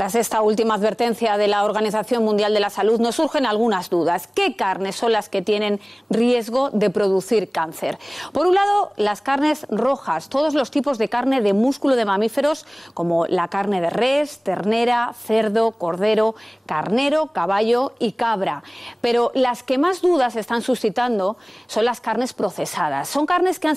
Tras esta última advertencia de la Organización Mundial de la Salud, nos surgen algunas dudas. ¿Qué carnes son las que tienen riesgo de producir cáncer? Por un lado, las carnes rojas, todos los tipos de carne de músculo de mamíferos, como la carne de res, ternera, cerdo, cordero, carnero, caballo y cabra. Pero las que más dudas están suscitando son las carnes procesadas. Son carnes que han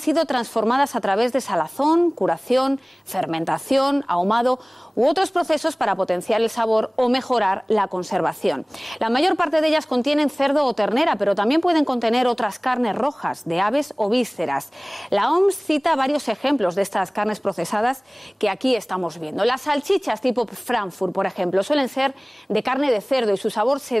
sido transformadas a través de salazón, curación, fermentación, ahumado u otros procesos para potenciar el sabor o mejorar la conservación. La mayor parte de ellas contienen cerdo o ternera, pero también pueden contener otras carnes rojas, de aves o vísceras. La OMS cita varios ejemplos de estas carnes procesadas que aquí estamos viendo. Las salchichas tipo Frankfurt, por ejemplo, suelen ser de carne de cerdo y su sabor se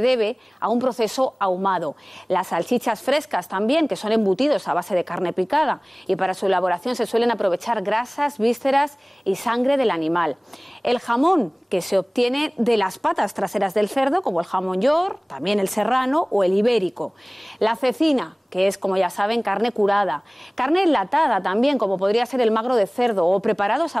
debe a un proceso ahumado. Las salchichas frescas también, que son embutidos a base de carne picada y para su elaboración se suelen aprovechar grasas, vísceras y sangre del animal. El jamón, que se obtiene de las patas traseras del cerdo, como el jamón york, también el serrano o el ibérico. La cecina, que es, como ya saben, carne curada. Carne enlatada también, como podría ser el magro de cerdo, o preparados a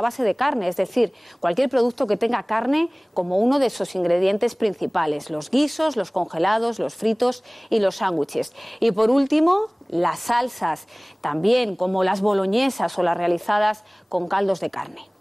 base de carne, es decir, cualquier producto que tenga carne como uno de sus ingredientes principales, los guisos, los congelados, los fritos y los sándwiches. Y por último, las salsas, también como las boloñesas o las realizadas con caldos de carne.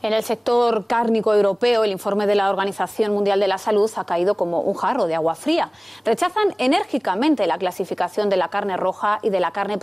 En el sector cárnico europeo, el informe de la Organización Mundial de la Salud ha caído como un jarro de agua fría. Rechazan enérgicamente la clasificación de la carne roja y de la carne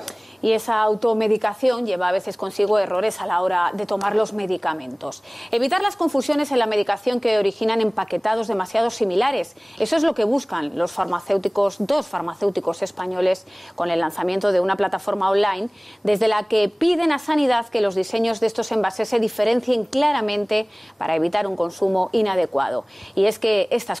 y esa automedicación lleva a veces consigo errores a la hora de tomar los medicamentos. Evitar las confusiones en la medicación que originan empaquetados demasiado similares. Eso es lo que buscan los farmacéuticos, dos farmacéuticos españoles, con el lanzamiento de una plataforma online desde la que piden a Sanidad que los diseños de estos envases se diferencien claramente para evitar un consumo inadecuado. Y es que estas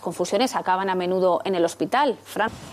confusiones acaban a menudo en el hospital.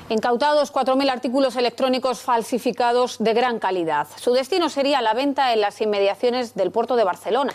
Incautados 4.000 artículos electrónicos falsificados de gran calidad. Su destino sería la venta en las inmediaciones del puerto de Barcelona.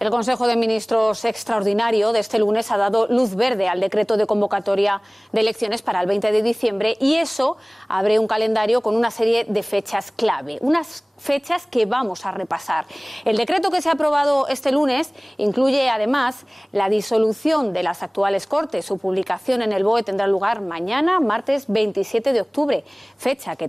El Consejo de Ministros extraordinario de este lunes ha dado luz verde al decreto de convocatoria de elecciones para el 20 de diciembre y eso abre un calendario con una serie de fechas clave, unas fechas que vamos a repasar. El decreto que se ha aprobado este lunes incluye además la disolución de las actuales Cortes. Su publicación en el BOE tendrá lugar mañana, martes 27 de octubre, fecha que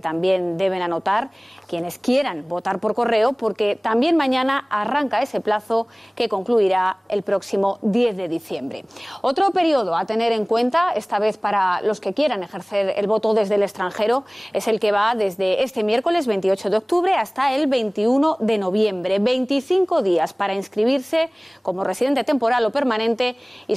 también deben anotar quienes quieran votar por correo, porque también mañana arranca ese plazo que concluirá el próximo 10 de diciembre. Otro periodo a tener en cuenta, esta vez para los que quieran ejercer el voto desde el extranjero, es el que va desde este miércoles 28 de octubre hasta el 21 de noviembre. 25 días para inscribirse como residente temporal o permanente y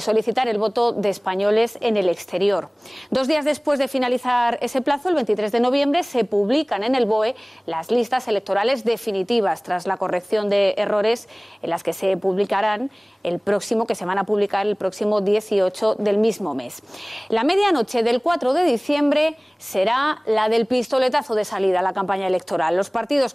solicitar el voto de españoles en el exterior. Dos días después de finalizar ese plazo, el 23 de noviembre, se publican en el BOE las listas electorales definitivas tras la corrección de errores en las que se publicarán el próximo, que se van a publicar el próximo 18 del mismo mes. La medianoche del 4 de diciembre será la del pistoletazo de salida a la campaña electoral. Los partidos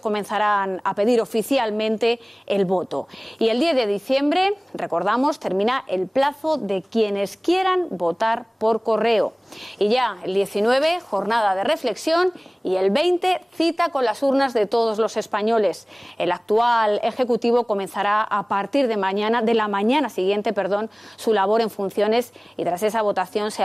comenzarán a pedir oficialmente el voto. Y el 10 de diciembre, recordamos, termina el plazo de quienes quieran votar por correo. Y ya el 19, jornada de reflexión y el 20, cita con las urnas de todos los españoles. El actual Ejecutivo comenzará a partir de mañana, de la mañana siguiente, perdón, su labor en funciones y tras esa votación se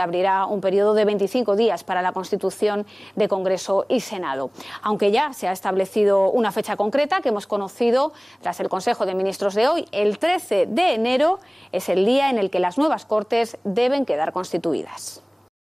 abrirá un periodo de 25 días para la constitución de Congreso y Senado. Aunque ya se ha establecido una fecha concreta que hemos conocido tras el Consejo de Ministros de hoy, el 13 de enero es el día en el que las nuevas Cortes deben quedar constituidas.